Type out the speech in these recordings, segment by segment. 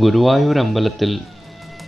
ഗുരുവായൂർ അമ്പലത്തിൽ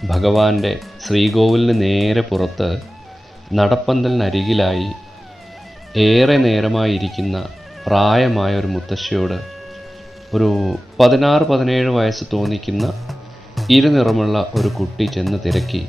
ഭഗവാന്റെ ശ്രീകോവിലിന് നേരെ പുറത്ത് നടപ്പന്തലിനരികിലായി ഏറെ നേരമായിരിക്കുന്ന പ്രായമായ ഒരു മുത്തശ്ശിയോട് ഒരു പതിനാറ് പതിനേഴ് വയസ്സ് തോന്നിക്കുന്ന ഇരുനിറമുള്ള ഒരു കുട്ടി ചെന്ന് തിരക്കി.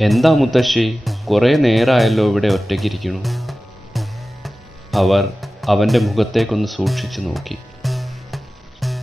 എന്താ മുത്തശ്ശി കുറേ നേരമായല്ലോ ഇവിടെ ഒറ്റയ്ക്കിരിക്കണു. അവർ അവന്റെ മുഖത്തേക്കൊന്ന് സൂക്ഷിച്ചു നോക്കി.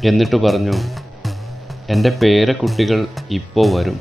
എന്നിട്ട് പറഞ്ഞു എന്റെ പേരക്കുട്ടികൾ ഇപ്പോൾ വരും.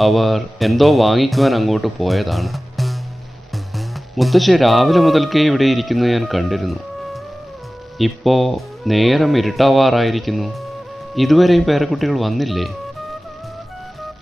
അവർ എന്തോ വാങ്ങിക്കുവാൻ അങ്ങോട്ട് പോയതാണ്. മുത്തശ്ശി രാവിലെ മുതൽക്കേ ഇവിടെ ഇരിക്കുന്നു ഞാൻ കണ്ടിരുന്നു. ഇപ്പോൾ നേരം ഇരുട്ടാവാറായിരിക്കുന്നു. ഇതുവരെയും പേരക്കുട്ടികൾ വന്നില്ലേ?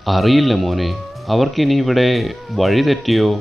അറിയില്ല മോനെ. അവർക്കിനി ഇവിടെ വഴി തെറ്റിയോ?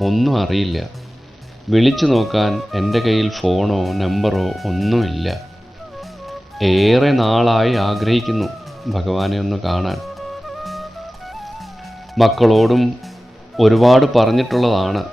ഒന്നും അറിയില്ല. വിളിച്ചു നോക്കാൻ എന്റെ കയ്യിൽ ഫോണോ നമ്പറോ ഒന്നുമില്ല. ഏറെ നാളായി ആഗ്രഹിക്കുന്നു. ഭഗവാനെ ഒന്ന് കാണാൻ. മക്കളോടും ഒരുപാട് പറഞ്ഞിട്ടുള്ളതാണ്.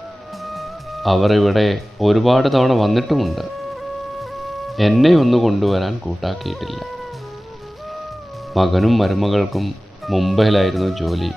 അവർ ഇവിടെ ഒരുപാട് തവണ വന്നിട്ടുമുണ്ട്. എന്നെ ഒന്ന് കൊണ്ടുവരാൻ കൂട്ടാക്കിയിട്ടില്ല. മകനും മരുമകൾക്കും മുംബൈയിലായിരുന്നു ജോലി.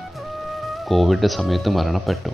കോവിഡ് സമയത്ത് മരണപ്പെട്ടു.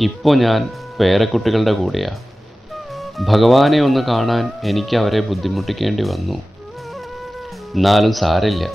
ഇപ്പോൾ ഞാൻ പേരക്കുട്ടികളുടെ കൂടെയാണ് ഭഗവാനെ ഒന്ന് കാണാൻ എനിക്ക് അവരെ ബുദ്ധിമുട്ടിക്കേണ്ടി വന്നു. എന്നാലും സാരില്ല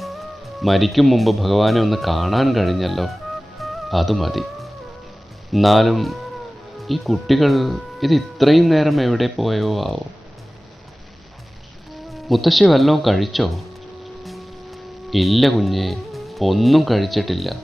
മരിക്കും മുമ്പ് ഭഗവാനെ ഒന്ന് കാണാൻ കഴിഞ്ഞല്ലോ. അത് മതി. എന്നാലും ഈ കുട്ടികൾ ഇത് ഇത്രയും നേരം എവിടെ പോയോ ആവോ? മുത്തശ്ശി വല്ലതും കഴിച്ചോ? ഇല്ല കുഞ്ഞെ ഒന്നും കഴിച്ചിട്ടില്ല.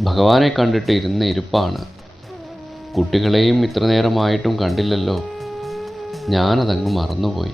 ഭഗവാനെ കണ്ടിട്ട് ഇരുന്ന ഇരിപ്പാണ്. കുട്ടികളെയും ഇത്ര നേരമായിട്ടും കണ്ടില്ലല്ലോ. ഞാനതങ്ങ് മറന്നുപോയി.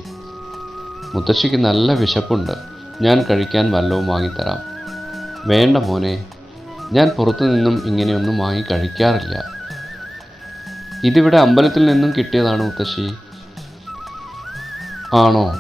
മുത്തശ്ശിക്ക് നല്ല വിശപ്പുണ്ട്. ഞാൻ കഴിക്കാൻ വല്ലവും വാങ്ങിത്തരാം. വേണ്ട മോനെ ഞാൻ പുറത്തു നിന്നും ഇങ്ങനെയൊന്നും വാങ്ങി കഴിക്കാറില്ല. ഇതിവിടെ അമ്പലത്തിൽ നിന്നും കിട്ടിയതാണ് മുത്തശ്ശി. ആണോ?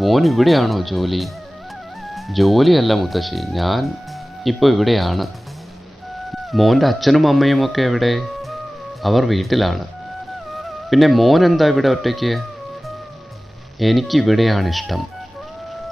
മോൻ ഇവിടെയാണോ ജോലി? ജോലിയല്ല മുത്തശ്ശി ഞാൻ ഇപ്പോൾ ഇവിടെയാണ്. മോന്റെ അച്ഛനും അമ്മയും ഒക്കെ എവിടെ? അവർ വീട്ടിലാണ്. പിന്നെ മോൻ എന്താ ഇവിടെ ഒറ്റയ്ക്ക്? എനിക്കിവിടെയാണ് ഇഷ്ടം.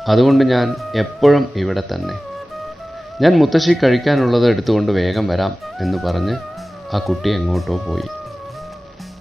അതുകൊണ്ട് ഞാൻ എപ്പോഴും ഇവിടെ തന്നെ. ഞാൻ മുത്തശ്ശി കഴിക്കാനുള്ളത് എടുത്തുകൊണ്ട് വേഗം വരാം എന്ന് പറഞ്ഞ് ആ കുട്ടി എങ്ങോട്ടോ പോയി.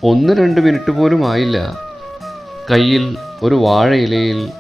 ഒന്ന് രണ്ട് മിനിറ്റ് പോലും ആയില്ല. കയ്യിൽ ഒരു വാഴയിലയിൽ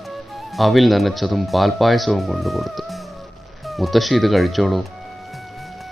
അവിൽ നനച്ചതും പാൽപ്പായസവും കൊണ്ടു കൊടുത്തു മുത്തശ്ശി ഇത് കഴിച്ചോളൂ.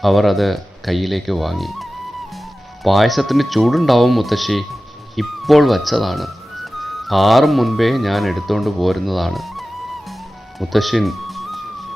അവർ അത് കയ്യിലേക്ക് വാങ്ങി. പായസത്തിന് ചൂടുണ്ടാവും മുത്തശ്ശി. ഇപ്പോൾ വച്ചതാണ്. ആറും മുൻപേ ഞാൻ എടുത്തുകൊണ്ട് പോരുന്നതാണ്. മുത്തശ്ശി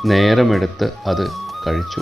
നേരമെടുത്ത് അത് കഴിച്ചു.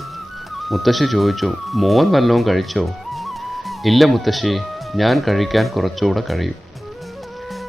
മുത്തശ്ശി ചോദിച്ചു മോൻ വല്ലതും കഴിച്ചോ? ഇല്ല മുത്തശ്ശി ഞാൻ കഴിക്കാൻ കുറച്ചുകൂടെ കഴിയും.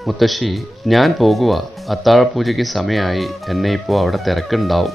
മുത്തശ്ശി ഞാൻ പോകുക അത്താഴപൂജയ്ക്ക് സമയമായി എന്നെ ഇപ്പോൾ അവിടെ തിരക്കുണ്ടാവും.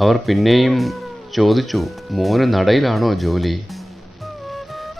അവർ പിന്നെയും ചോദിച്ചു മോന് നടയിലാണോ ജോലി?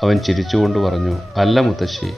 അവൻ ചിരിച്ചുകൊണ്ട് പറഞ്ഞു അല്ല മുത്തശ്ശി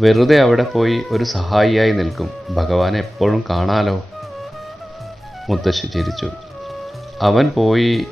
വെറുതെ അവിടെ പോയി ഒരു സഹായിയായി നിൽക്കും. ഭഗവാനെ എപ്പോഴും കാണാലോ? മുത്തശ്ശി ചിരിച്ചു. അവൻ പോയി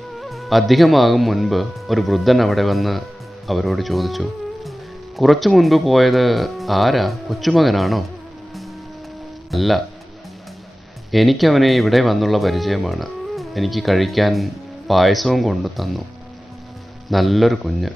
അധികമാകും മുൻപ് ഒരു വൃദ്ധൻ അവിടെ വന്ന് അവരോട് ചോദിച്ചു കുറച്ചു മുൻപ് പോയത് ആരാ? കൊച്ചുമകനാണോ? അല്ല എനിക്കവനെ ഇവിടെ വന്നുള്ള പരിചയമാണ്. എനിക്ക് കഴിക്കാൻ പായസവും കൊണ്ടു തന്നു. നല്ലൊരു കുഞ്ഞ്.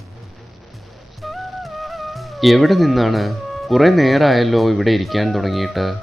എവിടെ നിന്നാണ്? കുറേ നേരമായല്ലോ ഇവിടെ ഇരിക്കാൻ തുടങ്ങിയിട്ട്.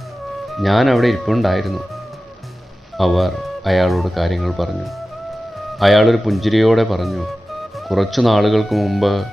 ഞാൻ അവിടെ ഇരിപ്പുണ്ടായിരുന്നു. അവർ അയാളോട് കാര്യങ്ങൾ പറഞ്ഞു. അയാളൊരു പുഞ്ചിരിയോടെ പറഞ്ഞു കുറച്ചു നാളുകൾക്ക് മുമ്പ്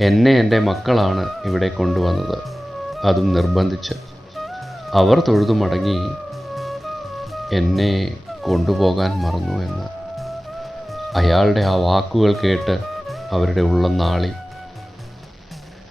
എന്നെ എന്റെ മക്കളാണ് ഇവിടെ കൊണ്ടുവന്നത്. അതും നിർബന്ധിച്ച്. അവർ തൊഴുതു മടങ്ങി എന്നെ കൊണ്ടുപോകാൻ മറന്നു എന്ന്. അയാളുടെ ആ വാക്കുകൾ കേട്ട് അവരുടെ ഉള്ളം നാളി.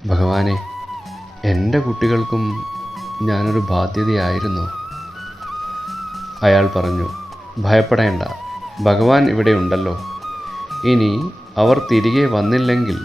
ഭഗവാനെ എന്റെ കുട്ടികൾക്കും ഞാനൊരു ബാധ്യതയായിരുന്നു. അയാൾ പറഞ്ഞു ഭയപ്പെടേണ്ട ഭഗവാൻ ഇവിടെ ഉണ്ടല്ലോ. ഇനി അവർ തിരികെ വന്നില്ലെങ്കിൽ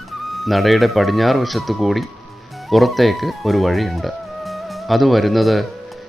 നടയുടെ പടിഞ്ഞാറ് വശത്തു കൂടി പുറത്തേക്ക് ഒരു വഴിയുണ്ട്. അത് വരുന്നത്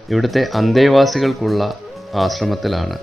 ഇവിടുത്തെ അന്തേവാസികൾക്കുള്ള ആശ്രമത്തിലാണ്.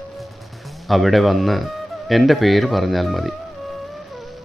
അവിടെ വന്ന് എന്റെ പേര് പറഞ്ഞാൽ മതി.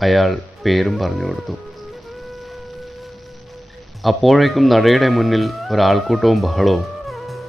അയാൾ പേരും പറഞ്ഞു കൊടുത്തു. അപ്പോഴേക്കും നടയുടെ മുന്നിൽ ഒരാൾക്കൂട്ടവും ബഹളവും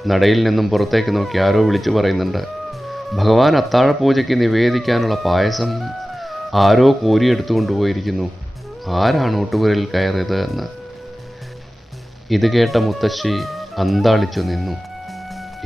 നടയിൽ നിന്നും പുറത്തേക്ക് നോക്കി ആരോ വിളിച്ചു പറയുന്നുണ്ട്. ഭഗവാൻ അത്താഴപൂജയ്ക്ക് നിവേദിക്കാനുള്ള പായസം ആരോ കോരിയെടുത്തു കൊണ്ടുപോയിരിക്കുന്നു ആരാണ് ഊട്ടുപുരയിൽ കയറിയത് എന്ന്? ഇത് കേട്ട മുത്തശ്ശി അന്താളിച്ചു നിന്നു.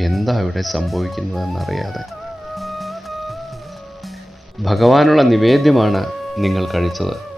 എന്താ ഇവിടെ സംഭവിക്കുന്നതെന്നറിയാതെ. ഭഗവാനുള്ള നിവേദ്യമാണ് നിങ്ങൾ കഴിച്ചത്.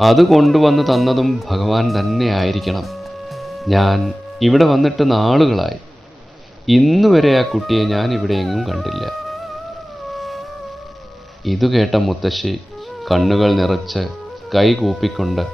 അത് കൊണ്ടുവന്ന് തന്നതും ഭഗവാൻ തന്നെ ആയിരിക്കണം. ഞാൻ ഇവിടെ വന്നിട്ട് നാളുകളായി. ഇന്ന് വരെ ആ കുട്ടിയെ ഞാൻ ഇവിടെ എങ്ങും കണ്ടില്ല. ഇതു കേട്ട മുത്തശ്ശി കണ്ണുകൾ നിറച്ച് കൈ കൂപ്പിക്കൊണ്ട്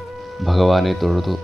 ഭഗവാനെ തൊഴുതു.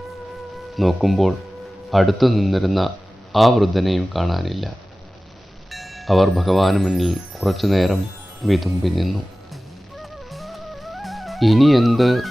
നോക്കുമ്പോൾ അടുത്തു നിന്നിരുന്ന ആ വൃദ്ധനെയും കാണാനില്ല. അവർ ഭഗവാന് മുന്നിൽ കുറച്ചു നേരം വിതുമ്പി നിന്നു. ഇനി എന്ത്?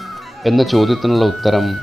എന്ന ചോദ്യത്തിനുള്ള ഉത്തരം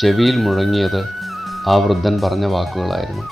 ചെവിയിൽ മുഴങ്ങിയത് ആ വൃദ്ധൻ പറഞ്ഞ വാക്കുകളായിരുന്നു.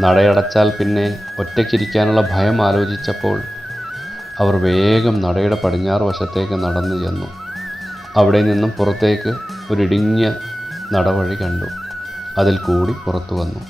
നടയടച്ചാൽ പിന്നെ ഒറ്റയ്ക്കിരിക്കാനുള്ള ഭയം ആലോചിച്ചപ്പോൾ അവർ വേഗം നടയുടെ പടിഞ്ഞാറ് വശത്തേക്ക് നടന്നു ചെന്നു. അവിടെ നിന്നും പുറത്തേക്ക് ഒരിടുങ്ങിയ നടവഴി കണ്ടു. അതിൽ കൂടി പുറത്തു വന്നു.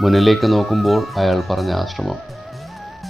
മുന്നിലേക്ക് നോക്കുമ്പോൾ അയാൾ പറഞ്ഞ ആശ്രമം.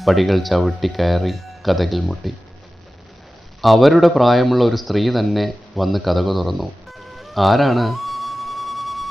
പടികൾ ചവിട്ടി കയറി കഥകിൽ മുട്ടി. അവരുടെ പ്രായമുള്ള ഒരു സ്ത്രീ തന്നെ വന്ന് കഥകു തുറന്നു. ആരാണ്?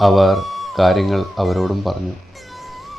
അവർ കാര്യങ്ങൾ അവരോടും പറഞ്ഞു.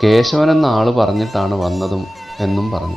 കേശവൻ എന്ന ആൾ പറഞ്ഞിട്ടാണ് വന്നതും എന്നും പറഞ്ഞു.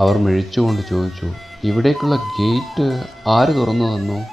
അവർ മിഴിച്ചുകൊണ്ട് ചോദിച്ചു ഇവിടേക്കുള്ള ഗേറ്റ് ആര് തുറന്നു തന്നു?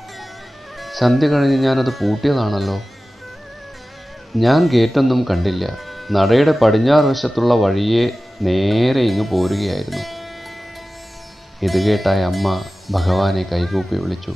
സന്ധ്യ കഴിഞ്ഞ് ഞാനത് പൂട്ടിയതാണല്ലോ. ഞാൻ ഗേറ്റൊന്നും കണ്ടില്ല. നടയുടെ പടിഞ്ഞാറ് വശത്തുള്ള വഴിയെ നേരെ ഇങ്ങ് പോരുകയായിരുന്നു. ഇത് കേട്ടായ അമ്മ ഭഗവാനെ കൈകൂപ്പി വിളിച്ചു.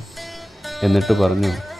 എന്നിട്ട് പറഞ്ഞു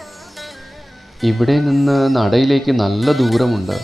ഇവിടെ നിന്ന് നടയിലേക്ക് നല്ല ദൂരമുണ്ട്.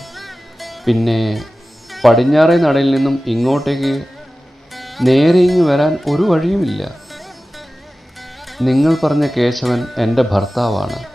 പിന്നെ പടിഞ്ഞാറേ നടയിൽ നിന്നും ഇങ്ങോട്ടേക്ക് നേരെ ഇങ്ങ് വരാൻ ഒരു വഴിയുമില്ല. നിങ്ങൾ പറഞ്ഞ കേശവൻ എന്റെ ഭർത്താവാണ്.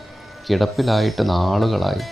കിടപ്പിലായിട്ട് നാളുകളായി.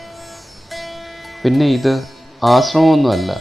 പിന്നെ ഇത് ആശ്രമമൊന്നുമല്ല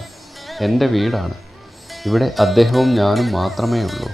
എന്റെ വീടാണ്. ഇവിടെ അദ്ദേഹവും ഞാനും മാത്രമേ ഉള്ളൂ.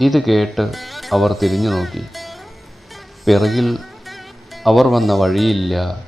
ഇത് കേട്ട് അവർ തിരിഞ്ഞു നോക്കി. പിറകിൽ അവർ വന്ന വഴിയില്ല.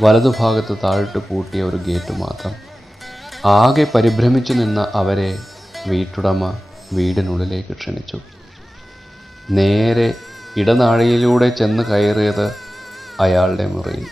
വലതുഭാഗത്ത് താഴിട്ട് പൂട്ടിയ ഒരു ഗേറ്റ് മാത്രം. ആകെ പരിഭ്രമിച്ചു നിന്ന അവരെ വീട്ടുടമ വീടിനുള്ളിലേക്ക് ക്ഷണിച്ചു. നേരെ ഇടനാഴിയിലൂടെ ചെന്ന് കയറിയത് അയാളുടെ മുറിയിൽ.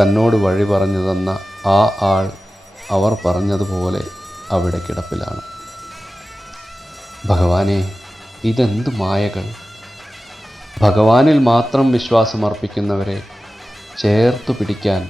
തന്നോട് വഴി പറഞ്ഞു തന്ന ആ ആൾ അവർ പറഞ്ഞതുപോലെ അവിടെ കിടപ്പിലാണ്. ഭഗവാനെ ഇതെന്ത് മായകൾ? ഭഗവാനിൽ മാത്രം വിശ്വാസമർപ്പിക്കുന്നവരെ ചേർത്തു പിടിക്കാൻ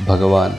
ഭഗവാൻ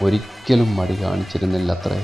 ഒരിക്കലും മടി കാണിച്ചിരുന്നില്ലത്രേ.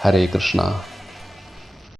ഹരേ കൃഷ്ണ.